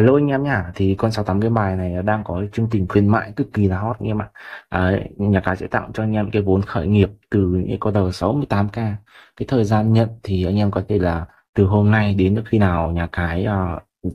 Hello anh em nhá, thì con 68 cái bài này đang có chương trình khuyến mại cực kỳ là hot anh em ạ. À, nhà cái sẽ tặng cho anh em cái vốn khởi nghiệp từ những con đầu 68k. Cái thời gian nhận thì anh em có thể là từ hôm nay đến khi nào nhà cái uh,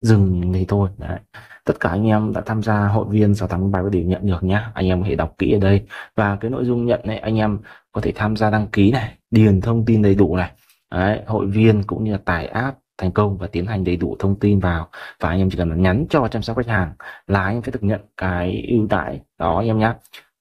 dừng thì thôi. Đấy. Tất cả anh em đã tham gia hội viên 68 bài có thể nhận được nhá. Anh em có thể đọc kỹ ở đây. Và cái nội dung nhận này anh em có thể tham gia đăng ký này, điền thông tin đầy đủ này. Đấy, hội viên cũng như là tải app thành công và tiến hành đầy đủ thông tin vào. Và anh em chỉ cần nhắn cho chăm sóc khách hàng là anh em sẽ được nhận cái ưu đãi đó anh em nhé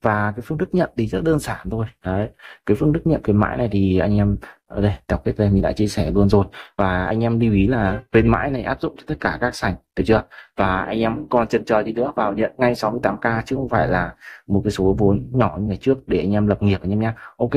và cái phương thức nhận thì rất đơn giản thôi. Đấy, cái phương thức nhận khuyến mãi này thì anh em, ở đây, đọc cái đây mình đã chia sẻ luôn rồi. Và anh em lưu ý là khuyến mãi này áp dụng cho tất cả các sảnh, được chưa? Và anh em còn chần chờ gì nữa vào nhận ngay 68k chứ không phải là một cái số vốn nhỏ như ngày trước để anh em lập nghiệp anh em nhé ok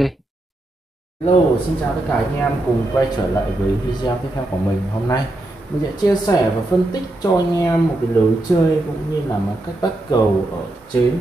Hello, xin chào tất cả anh em cùng quay trở lại với video tiếp theo của mình hôm nay. Mình sẽ chia sẻ và phân tích cho anh em một cái lối chơi cũng như là một cách bắt cầu ở trên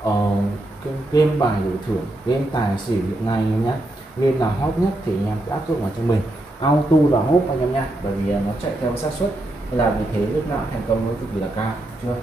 uh, cái game bài đổi thưởng game tài xỉu hiện nay anh em nhé. Game nào hot nhất thì anh em cứ áp dụng vào cho mình. Auto là hot anh em nha bởi vì ờ, nó chạy theo xác suất là vì thế lúc nào thành công nó cực kỳ là cao chưa?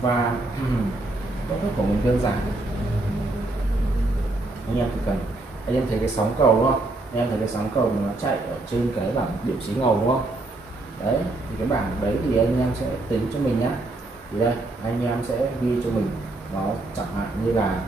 Và công thức của mình đơn giản. Anh em chỉ cần anh em thấy cái sóng cầu đúng không? Anh em thấy cái sóng cầu nó chạy ở trên cái bảng điểm xí ngầu đúng không? Đấy thì cái bảng đấy thì anh em sẽ tính cho mình nhá. Thì đây anh em sẽ ghi cho mình. Nó chẳng hạn như là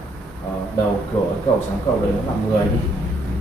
uh, đầu cửa cầu sóng cầu đấy nó là 10 đi.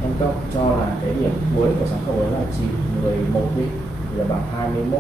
Em cộng cho là cái điểm cuối của sóng cầu đấy là chỉ 11 đi. Thì là bằng 21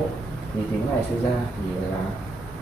thì tính này suy ra thì là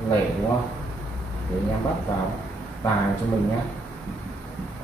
lẻ đúng không? Để anh em bắt vào tài cho mình nhé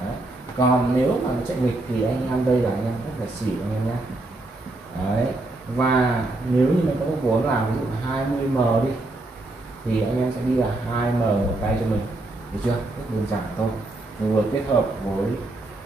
đấy còn nếu mà nó chạy nghịch thì anh em đây là anh em rất là xỉu anh em nhé. Đấy. Và nếu như mình có vốn làm ví dụ 20 m đi, thì anh em sẽ đi là 2 m một tay cho mình. Được chưa? Rất đơn giản thôi. Mình vừa kết hợp với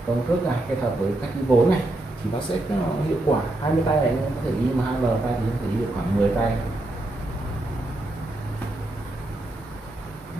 công thức này, kết hợp với cách đi vốn này, thì nó sẽ nó hiệu quả. 20 tay này anh em có thể đi mà 2 m tay thì có thể đi được khoảng 10 tay.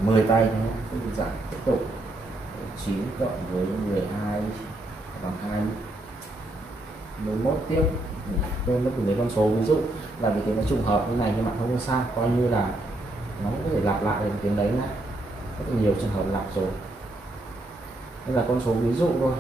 10 tay nhé. Rất đơn giản. Tiếp tục. 9 cộng với 12 bằng 2 11 tiếp. Tôi nó cùng lấy con số ví dụ là vì tiếng nó trùng hợp như này nhưng mà không sao coi như là nó cũng có thể lặp lại được tiếng đấy này. Rất là nhiều trường hợp lặp rồi. Đây là con số ví dụ thôi.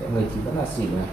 Chạy người thì vẫn là xỉn này.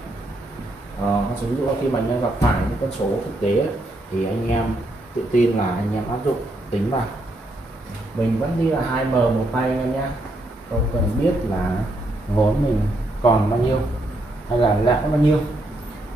À, con số ví dụ là khi mà anh em gặp phải những con số thực tế thì anh em tự tin là anh em áp dụng tính vào. Mình vẫn đi là 2m một tay anh em nhé tôi cần biết là vốn mình còn bao nhiêu hay là lãi bao nhiêu.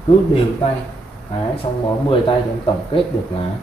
Cứ đều tay đấy, xong có 10 tay thì em tổng kết được là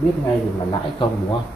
biết ngay được là lãi không đúng không?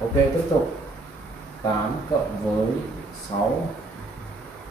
Ok tiếp tục. 8 cộng với 6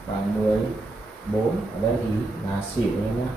và 14 ở đây thì là xỉu em nhé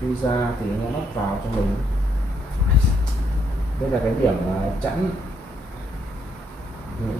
suy ra thì nó bắt vào cho mình. Đây là cái điểm à, chẵn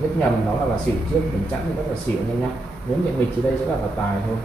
rất nhầm nó là là xỉu trước mình chẵn thì rất là xỉu anh em nhá. Nếu nhận nghịch thì đây sẽ là, vào tài thôi.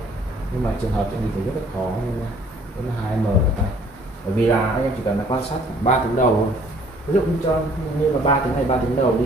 Nhưng mà trường hợp cho nghịch thì rất là khó anh em nhá. Đó là hai m vào tay bởi vì là anh em chỉ cần là quan sát ba tiếng đầu thôi. Ví dụ cho như là ba tiếng này ba tiếng đầu đi.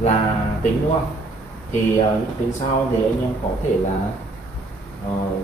Là tính đúng không? Thì uh, những tiếng sau thì anh em có thể là uh,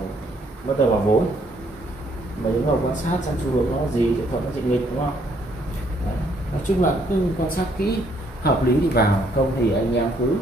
bắt đầu vào vốn mà những đầu quan sát xem xu hướng nó gì thì thuận nó dị nghịch đúng không? Đấy. nói chung là cứ quan sát kỹ hợp lý thì vào không thì anh em cứ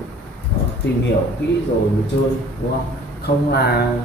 ờ, tìm hiểu kỹ rồi mới chơi đúng không? Không là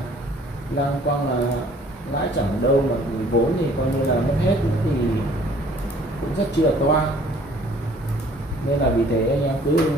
đang quăng là lãi chẳng đâu mà vốn thì coi như là mất hết thì cũng rất chưa toa. Nên là vì thế anh em cứ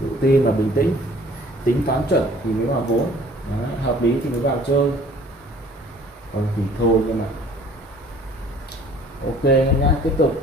tự tin và bình tĩnh tính toán chuẩn thì mới vào vốn. Đấy, hợp lý thì mới vào chơi. Còn thì thôi nhưng mà. Ok nhá tiếp tục.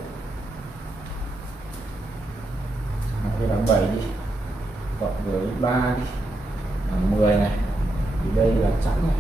Như là 7 đi. Cộng với 3 đi. Là 10 này. Thì đây là chẵn này.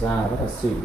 Ra rất là xỉu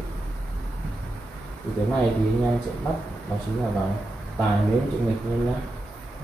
thì cái này thì anh em sẽ bắt đó chính là vào tài nếu chữ nghịch anh nhá.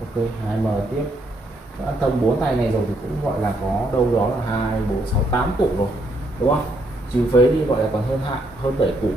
Ok 2m tiếp. Đã thông bốn tay này rồi thì cũng gọi là có đâu đó là hai bốn sáu tám củ rồi đúng không? Trừ phế đi gọi là còn hơn hạ hơn 7 củ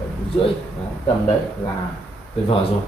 bảy củ rưỡi. Đó, tầm đấy là tuyệt vời rồi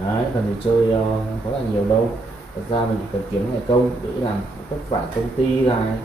đấy cần thì chơi uh, có là nhiều đâu. Thật ra mình chỉ cần kiếm ngày công để làm tất vải công ty là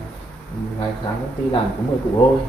ngày tháng công ty làm có 10 củ thôi.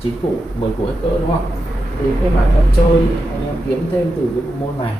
9 củ 10 củ hết cỡ đúng không? Thì cái mà em chơi anh em kiếm thêm từ cái bộ môn này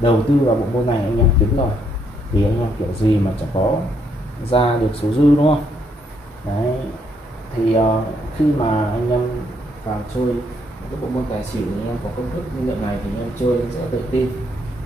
đầu tư vào bộ môn này anh em kiếm rồi. Thì anh em kiểu gì mà chẳng có ra được số dư đúng không? Đấy thì uh, khi mà anh em vào chơi cái bộ môn tài xỉu anh em có công thức như lượng này thì anh em chơi sẽ tự tin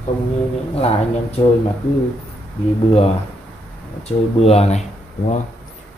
không như những là anh em chơi mà cứ vì bừa, chơi bừa này, đúng không?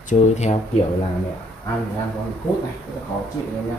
Chơi theo kiểu là mẹ ăn thì ăn con một cốt này, rất là khó chịu em nha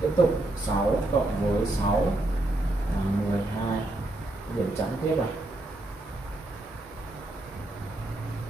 tiếp tục 6 cộng với 6 là 12 điểm trắng tiếp rồi.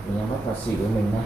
Mình đang bắt vào xỉ của mình nha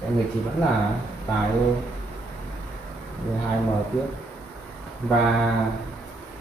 cái người thì vẫn là tài thôi. 12 m tiếp. Và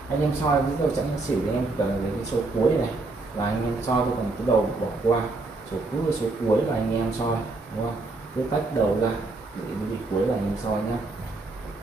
anh em soi cái đầu trắng xỉu thì em cần lấy cái số cuối này là anh em soi cho còn cái đầu bỏ qua. Số cuối số cuối là anh em soi, đúng không? Cứ tách đầu ra để cái vị cuối là anh em soi nhá.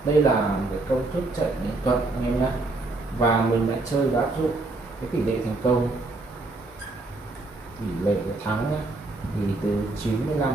Đây là cái công thức chạy đến cận anh em nhé và mình đã chơi và áp dụng cái tỷ lệ thành công. Tỷ lệ thắng nhá, thì từ 95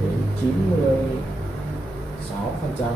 đến 96 phần trăm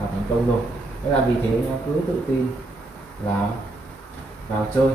là thành công rồi thế là vì thế em cứ tự tin là vào chơi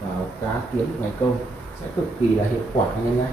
vào cá kiếm ngày công. Sẽ cực kỳ là hiệu quả anh em nhé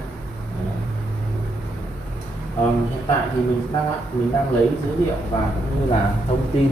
um, hiện tại thì mình đang mình đang lấy dữ liệu và cũng như là thông tin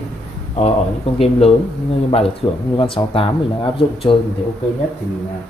ở, ở những con game lớn như bài được thưởng như văn 68 mình đang áp dụng chơi mình thấy ok nhất thì mình là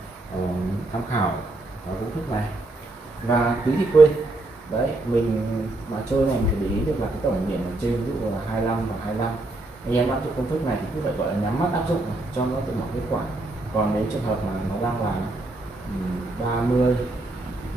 uh, tham khảo. Ở công thức này và quý thì quên đấy, mình mà chơi này mình phải để ý được là cái tổng điểm ở trên, ví dụ là 25 và 25 anh em áp dụng công thức này thì cứ phải, gọi là, nhắm mắt áp dụng cho nó tự mở kết quả. Còn nếu trường hợp mà nó đang là 30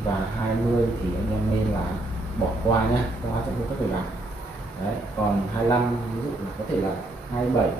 và 20 thì anh em nên là bỏ qua nhé qua trong công thức phải làm đấy, còn 25 ví dụ là có thể là 27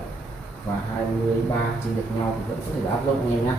và 23 trên được nhau thì vẫn có thể là áp dụng anh em nhé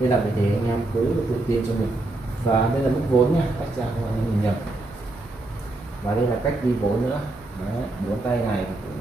nên là vì thế anh em, cứ tự tin cho mình và đây là mức vốn nha cách ra các bạn nhìn nhầm và đây là cách đi vốn nữa. Bốn tay này cũng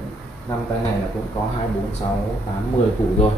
năm tay này là cũng có hai bốn sáu tám 10 củ rồi.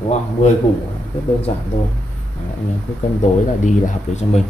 Đúng không? 10 củ rất đơn giản thôi. Đấy, anh em cứ cân đối là đi là hợp lý cho mình.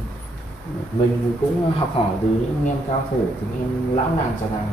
Mình cũng học hỏi từ những anh em cao thủ thì anh em lão làng trở thành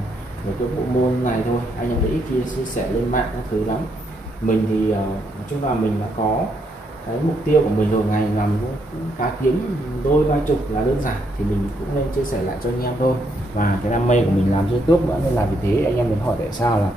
về cái bộ môn này thôi. Anh em đã ít khi chia sẻ lên mạng các thứ lắm. Mình thì uh, nói chung là mình đã có cái mục tiêu của mình rồi ngày làm cá kiếm đôi ba chục là đơn giản thì mình cũng nên chia sẻ lại cho anh em thôi. Và cái đam mê của mình làm youtube nữa nên là vì thế anh em mình hỏi tại sao là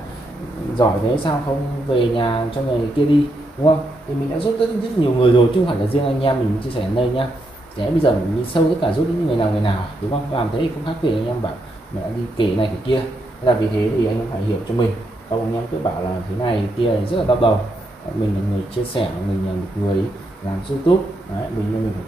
giỏi thế sao không về nhà cho người kia đi đúng không? Thì mình đã giúp rất, rất nhiều người rồi chứ không phải là riêng anh em mình chia sẻ ở đây nhá thế bây giờ mình đi sâu tất cả giúp những người nào người nào đúng không? Làm thế thì không khác gì anh em bảo mẹ đi kể này kể kia. Thế là vì thế thì anh em phải hiểu cho mình. Không anh em cứ bảo là thế này kia rất là đau đầu mình là người chia sẻ mình là một người làm youtube. Đấy, mình mình phải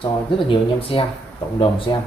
cho rất là nhiều anh em xem cộng đồng xem.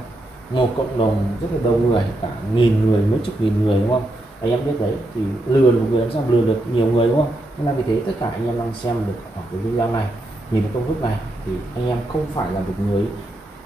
Một cộng đồng rất là đông người cả nghìn người mấy chục nghìn người đúng không? Anh em biết đấy thì lừa một người làm sao lừa được nhiều người đúng không? Nên là vì thế tất cả anh em đang xem được ở cái video này nhìn cái công thức này thì anh em không phải là một người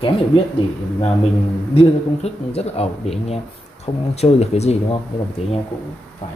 kém hiểu biết để mà mình đưa ra công thức rất là ẩu để anh em không chơi được cái gì đúng không? Nên là vì thế anh em cũng phải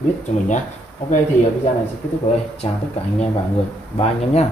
biết cho mình nhé ok, thì video này sẽ kết thúc ở đây. Chào tất cả anh em và người. Ba anh em nhé